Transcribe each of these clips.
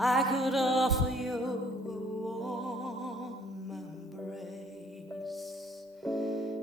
I could offer you a warm embrace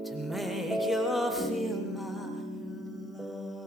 to make you feel my love.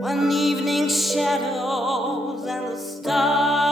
When evening shadows and the stars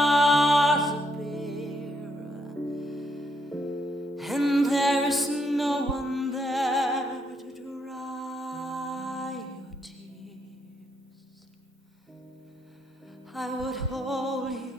I would hold you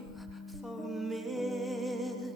for a million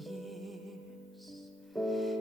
years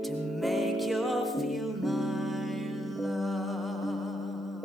to make you feel my love.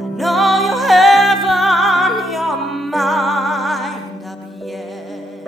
I know you haven't your mind up yet,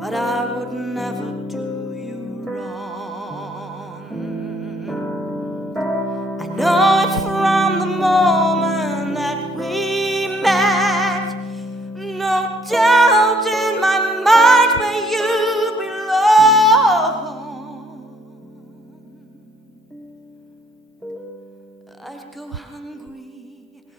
but I would never do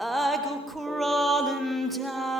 I go crawling down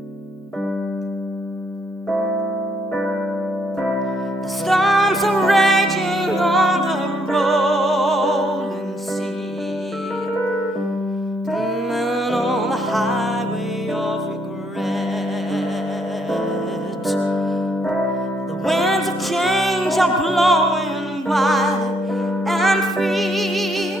are blowing wild and free.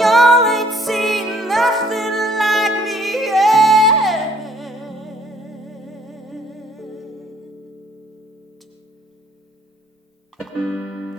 You ain't seen nothing like me yet.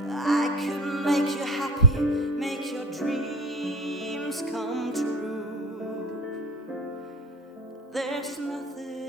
I could make you happy, make your dreams come true. There's nothing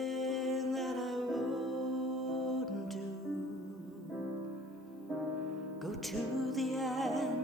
Go to the ends